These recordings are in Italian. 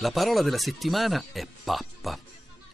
La parola della settimana è pappa.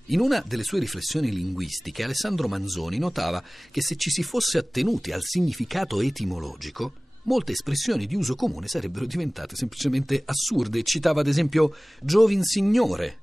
In una delle sue riflessioni linguistiche, Alessandro Manzoni notava che se ci si fosse attenuti al significato etimologico, molte espressioni di uso comune sarebbero diventate semplicemente assurde. Citava ad esempio giovin signore,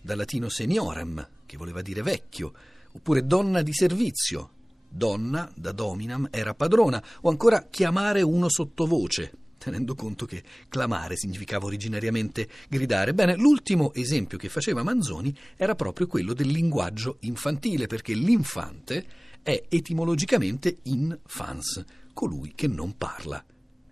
dal latino seniorem, che voleva dire vecchio, oppure donna di servizio. Donna, da dominam, era padrona, o ancora chiamare uno sottovoce, tenendo conto che clamare significava originariamente gridare. Bene, l'ultimo esempio che faceva Manzoni era proprio quello del linguaggio infantile, perché l'infante è etimologicamente infans, colui che non parla.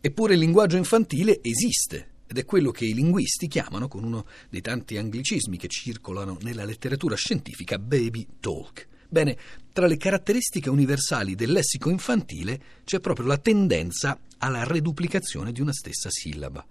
Eppure il linguaggio infantile esiste, ed è quello che i linguisti chiamano, con uno dei tanti anglicismi che circolano nella letteratura scientifica, baby talk. Bene, tra le caratteristiche universali del lessico infantile c'è proprio la tendenza alla reduplicazione di una stessa sillaba.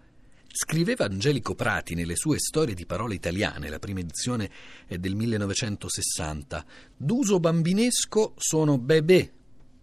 Scriveva Angelico Prati nelle sue storie di parole italiane, la prima edizione è del 1960. D'uso bambinesco sono bebè,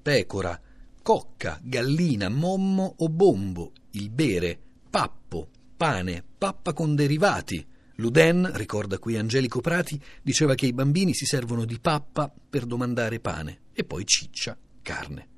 pecora, cocca, gallina, mommo o bombo, il bere, pappo, pane, pappa con derivati, Luden, ricorda qui Angelico Prati, diceva che i bambini si servono di pappa per domandare pane e poi ciccia, carne.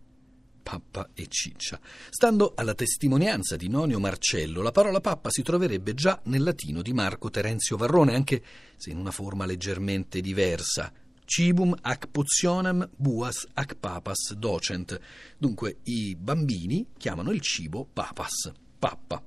Pappa e ciccia. Stando alla testimonianza di Nonio Marcello, la parola pappa si troverebbe già nel latino di Marco Terenzio Varrone, anche se in una forma leggermente diversa. Cibum ac potionem buas ac papas docent. Dunque i bambini chiamano il cibo papas, pappa.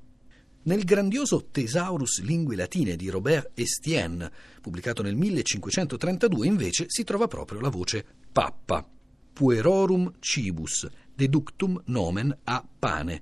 Nel grandioso Thesaurus Lingue Latine di Robert Estienne, pubblicato nel 1532, invece si trova proprio la voce pappa. Puerorum cibus, deductum nomen a pane.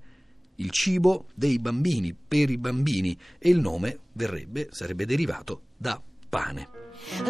Il cibo dei bambini, per i bambini, e il nome verrebbe, sarebbe derivato da pane.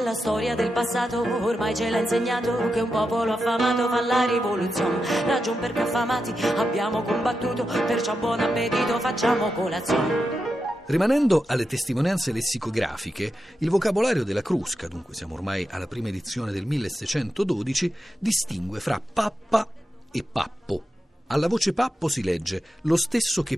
La storia del passato ormai ce l'ha insegnato che un popolo affamato fa la rivoluzione. Ragion perché affamati abbiamo combattuto, perciò buon appetito facciamo colazione. Rimanendo alle testimonianze lessicografiche, il vocabolario della Crusca, dunque siamo ormai alla prima edizione del 1612, distingue fra pappa e pappo. Alla voce pappo si legge lo stesso che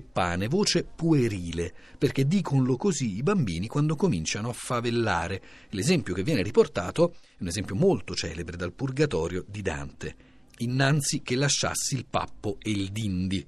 pane, voce puerile, perché dicono così i bambini quando cominciano a favellare. L'esempio che viene riportato è un esempio molto celebre dal Purgatorio di Dante. Innanzi che lasciassi il pappo e il dindi.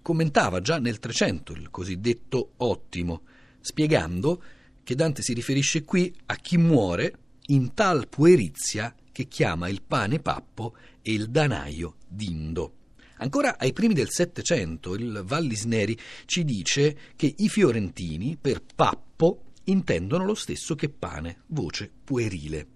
Commentava già nel 300 il cosiddetto ottimo, spiegando che Dante si riferisce qui a chi muore in tal puerizia che chiama il pane pappo e il danaio dindo. Ancora ai primi del Settecento il Vallis Neri ci dice che i fiorentini per pappo intendono lo stesso che pane, voce puerile.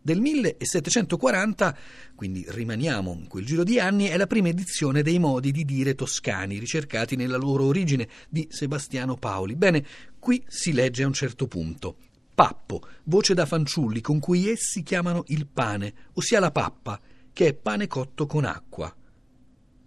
Del 1740, quindi rimaniamo in quel giro di anni, è la prima edizione dei modi di dire toscani, ricercati nella loro origine, di Sebastiano Paoli. Bene, qui si legge a un certo punto. Pappo, voce da fanciulli con cui essi chiamano il pane, ossia la pappa, che è pane cotto con acqua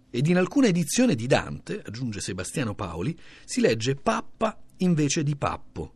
ed in alcune edizioni di Dante, aggiunge Sebastiano Paoli, si legge pappa invece di pappo.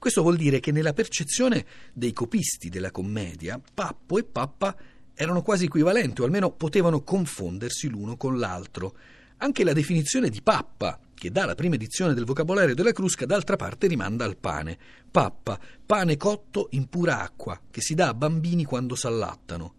Questo vuol dire che nella percezione dei copisti della commedia, pappo e pappa erano quasi equivalenti o almeno potevano confondersi l'uno con l'altro. Anche la definizione di pappa, che dà la prima edizione del vocabolario della Crusca, d'altra parte rimanda al pane. Pappa, pane cotto in pura acqua, che si dà a bambini quando s'allattano.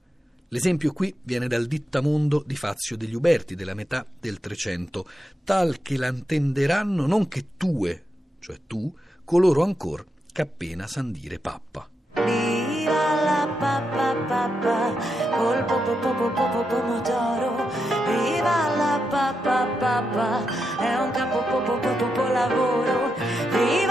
L'esempio qui viene dal dittamondo di Fazio degli Uberti della metà del Trecento, tal che l'antenderanno non che tue, cioè tu, coloro ancor che san dire pappa. Viva la pappa pappa, col popo popo popo pomodoro,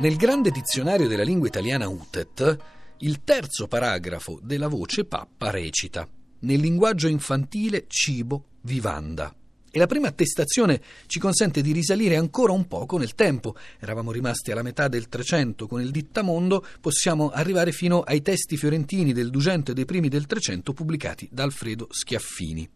Nel grande dizionario della lingua italiana UTET, il terzo paragrafo della voce pappa recita Nel linguaggio infantile cibo vivanda. E la prima attestazione ci consente di risalire ancora un poco nel tempo. Eravamo rimasti alla metà del Trecento con il dittamondo, possiamo arrivare fino ai testi fiorentini del Dugento e dei primi del Trecento pubblicati da Alfredo Schiaffini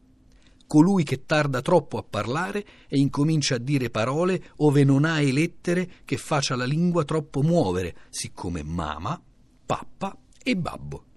colui che tarda troppo a parlare e incomincia a dire parole ove non ha lettere che faccia la lingua troppo muovere, siccome mama, pappa e babbo.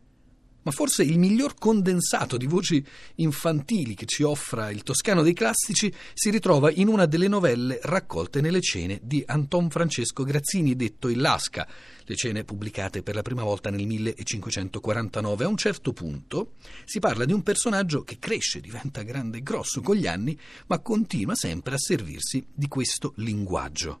Ma forse il miglior condensato di voci infantili che ci offra il Toscano dei classici si ritrova in una delle novelle raccolte nelle cene di Anton Francesco Grazzini, detto Il Lasca, le cene pubblicate per la prima volta nel 1549. A un certo punto si parla di un personaggio che cresce, diventa grande e grosso con gli anni, ma continua sempre a servirsi di questo linguaggio.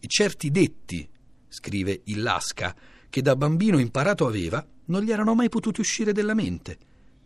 E certi detti, scrive Il Lasca, che da bambino imparato aveva, non gli erano mai potuti uscire della mente,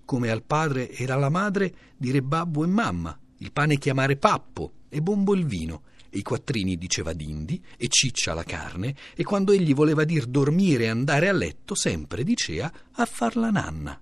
come al padre e alla madre dire babbo e mamma, il pane chiamare pappo e bombo il vino, e i quattrini diceva dindi e ciccia la carne, e quando egli voleva dir dormire e andare a letto, sempre diceva a far la nanna.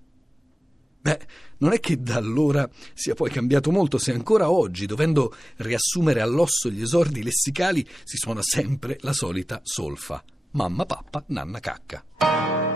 Beh, non è che da allora sia poi cambiato molto se ancora oggi, dovendo riassumere all'osso gli esordi lessicali, si suona sempre la solita solfa. Mamma, pappa, nanna, cacca.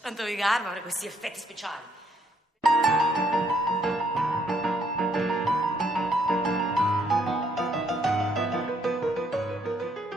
Quanto mi garba per questi effetti speciali.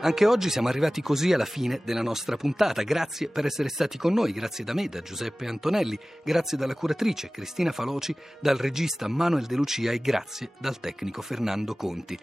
Anche oggi siamo arrivati così alla fine della nostra puntata. Grazie per essere stati con noi, grazie da me, da Giuseppe Antonelli, grazie dalla curatrice Cristina Faloci, dal regista Manuel De Lucia e grazie dal tecnico Fernando Conti.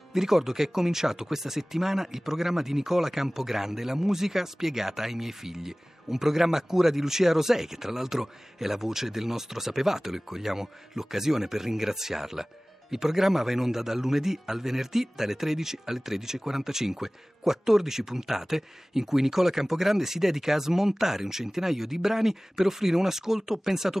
Vi ricordo che è cominciato questa settimana il programma di Nicola Campogrande, La musica spiegata ai miei figli. Un programma a cura di Lucia Rosei, che tra l'altro è la voce del nostro Sapevatelo e cogliamo l'occasione per ringraziarla. Il programma va in onda dal lunedì al venerdì dalle 13 alle 13.45, 14 puntate in cui Nicola Campogrande si dedica a smontare un centinaio di brani per offrire un ascolto pensato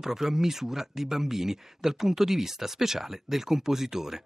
proprio a misura di bambini, dal punto di vista speciale del compositore.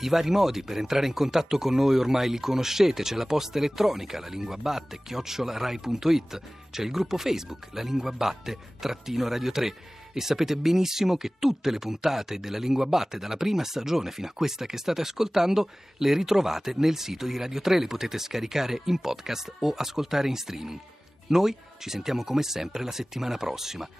I vari modi per entrare in contatto con noi ormai li conoscete, c'è la posta elettronica, la lingua batte, chiocciolarai.it, c'è il gruppo Facebook, la lingua batte, trattino Radio 3 e sapete benissimo che tutte le puntate della lingua batte dalla prima stagione fino a questa che state ascoltando le ritrovate nel sito di Radio 3, le potete scaricare in podcast o ascoltare in streaming. Noi ci sentiamo come sempre la settimana prossima,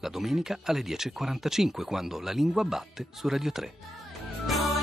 la domenica alle 10.45, quando la lingua batte su Radio 3.